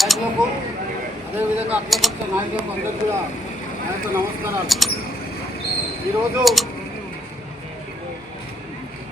నాయకులకు అదేవిధంగా అఖిలపక్ష నాయకులకు అందరికీ కూడా నా యొక్క నమస్కారాలు. ఈరోజు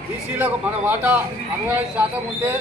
బీసీలకు మన వాటా అరవై ఐదు శాతం ఉంటే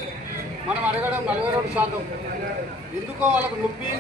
మనం అడగడం నలభై రెండు శాతం. ఎందుకో వాళ్ళకు నొప్పి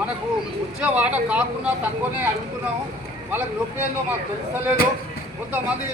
మనకు వచ్చే వాటా కాకుండా తక్కువనే అడుగుతున్నాము. వాళ్ళకి నొప్పి ఏందో మాకు తెలుస్తలేదు. కొంతమంది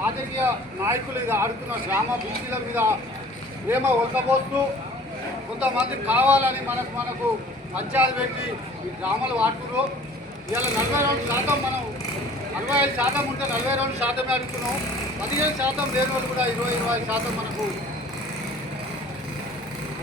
రాజకీయ నాయకులు ఇది ఆడుతున్న డ్రామా బీసీల మీద ప్రేమ ఒలకపోస్తూ కొంతమంది కావాలని మనకు మనకు పంచాయతీ పెట్టి ఈ డ్రామాలు వాడుతున్నారు. ఇవాళ నలభై రెండు శాతం మనం అరవై ఐదు శాతం ఉంటే నలభై రెండు శాతమే అడుగుతున్నాం. పదిహేను శాతం లేని వాళ్ళు కూడా ఇరవై ఇరవై శాతం మనకు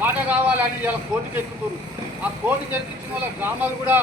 వాట కావాలని ఇలా కోర్టుకి ఎక్కుతున్నారు. ఆ కోర్టుకు ఎక్కించిన వాళ్ళ గ్రామాలు కూడా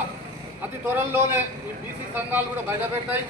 అతి త్వరలోనే ఈ బీసీ సంఘాలు కూడా బయటపెడతాయి.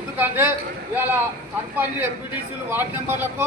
ఎందుకంటే ఇవాళ సర్పంచ్ ఎంపీటీసీలు వార్డు మెంబర్లకు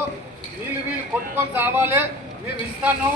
వీళ్ళు వీళ్ళు కొట్టుకొని కావాలి మేము ఇస్తాను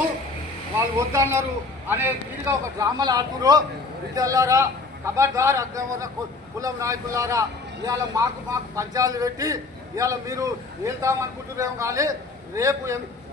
వాళ్ళు వద్దన్నారు అనే తీరుగా ఒక డ్రామాలు ఆడుతున్నారు బిడ్డలారా కబడ్దార్ అగ్రవర్ణ కు- కులం నాయకులారా ఇవాళ మాకు మాకు పంచాలు పెట్టి ఇవాళ మీరు వెళ్తామనుకుంటున్నాం కానీ రేపు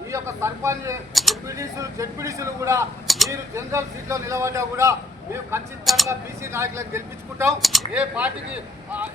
ఈ యొక్క సర్పంచ్ ఎంపీడీసీలు జెడ్పీడీసీలు కూడా మీరు జనరల్ సీట్లో నిలబడ్డా కూడా మేము ఖచ్చితంగా బీసీ నాయకులను గెలిపించుకుంటాం. ఏ పార్టీకి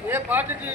ఏ పార్టీకి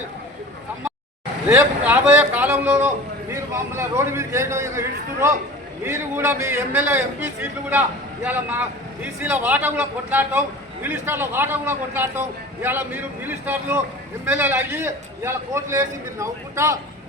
రేపు రాబోయే కాలంలో మీరు మమ్మల్ని రోడ్డు మీద చేయడం ఇడుస్తున్నారో మీరు కూడా మీ ఎమ్మెల్యే ఎంపీ సీట్లు కూడా ఇవాళ మా బీసీల వాటా కూడా కొట్లాడటం మినిస్టర్ల వాటా కూడా కొట్లాడటం ఇవాళ మీరు మినిస్టర్లు ఎమ్మెల్యేలు అయ్యి ఇవాళ కోట్లు వేసి మీరు నవ్వుకుంటా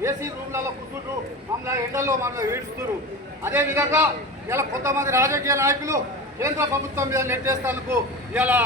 ఏసీ రూమ్లలో కూర్చుంటూ మమ్మల్ని ఎండల్లో మమ్మల్ని ఏడుస్తున్నారు. అదేవిధంగా ఇలా కొంతమంది రాజకీయ నాయకులు కేంద్ర ప్రభుత్వం మీద నెట్టేస్తాను ఇలా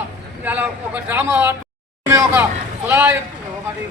ఇలా ఒక డ్రామా మేము ఒక కులాయి ఒకటి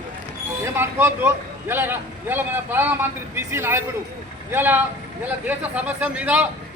ఏమనుకోవద్దు. ఇలా ఇలా మన ప్రధానమంత్రి బీసీ నాయకుడు ఇలా ఇలా దేశ సమస్య మీద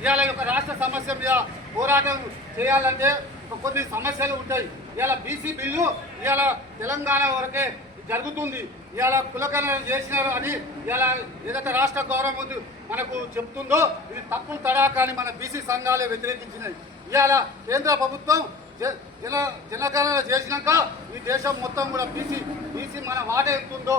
ఇలా యొక్క రాష్ట్ర సమస్య మీద పోరాటం చేయాలంటే ఒక కొన్ని సమస్యలు ఉంటాయి. ఇలా బీసీ బిల్లు ఇలా తెలంగాణ వరకే జరుగుతుంది. ఇలా కులకరణ చేసినారు అని ఇలా ఏదైతే రాష్ట్ర గౌరవం ఉంది మనకు చెప్తుందో ఇది తప్పులు తడాక అని మన బీసీ సంఘాలే వ్యతిరేకించినాయి. ఇవాళ కేంద్ర ప్రభుత్వం జన జనగణన చేసినాక ఈ దేశం మొత్తం కూడా బీసీ బీసీ మన వాట ఎంత ఉందో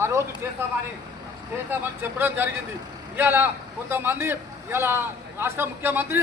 ఆ రోజు చేస్తామని చేస్తామని చెప్పడం జరిగింది. ఇవాళ కొంతమంది ఇవాళ రాష్ట్ర ముఖ్యమంత్రి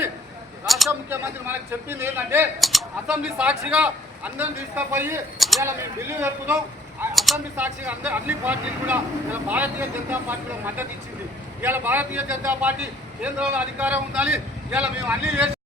రాష్ట్ర ముఖ్యమంత్రి మనకు చెప్పింది ఏంటంటే అసెంబ్లీ సాక్షిగా అందరం తీసుకుపోయి ఇవాళ మేము బిల్లు పెట్టుకుందాం అసెంబ్లీ సాక్షిగా అందరూ అన్ని పార్టీలు కూడా ఇలా భారతీయ జనతా పార్టీ కూడా మద్దతు ఇచ్చింది ఇవాళ భారతీయ జనతా పార్టీ కేంద్రంలో అధికారం ఉండాలి. ఇవాళ మేము అన్ని చేసి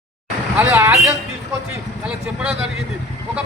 అది ఆర్డర్స్ తీసుకొచ్చి అలా చెప్పడం జరిగింది. ఒక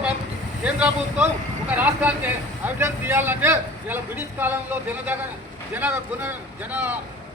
కేంద్ర ప్రభుత్వం ఒక రాష్ట్రానికి అభివృద్ధి తీయాలంటే ఇలా బ్రిటిష్ కాలంలో జనజాగరణ జన గుణ జన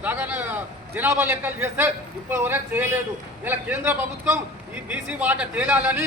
జగన జనాభా లెక్కలు చేస్తే ఇప్పటి వరకు చేయలేదు. ఇలా కేంద్ర ప్రభుత్వం ఈ బీసీ వాట తేలాలని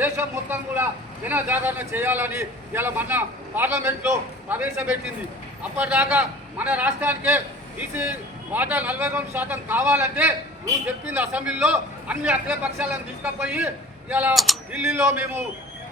దేశం మొత్తం కూడా జన జాగరణ చేయాలని ఇలా మన పార్లమెంట్లో ప్రవేశపెట్టింది. అప్పటిదాకా మన రాష్ట్రానికే బీసీ వాటా నలభై రెండు శాతం కావాలంటే నువ్వు చెప్పింది అసెంబ్లీలో అన్ని అఖిల పక్షాలను తీసుకుపోయి ఇలా ఢిల్లీలో మేము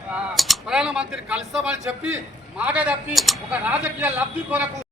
ఆ, ప్రధానమంత్రి కలుస్తామని చెప్పి మాట తప్పి ఒక రాజకీయ లబ్ధి కొరకు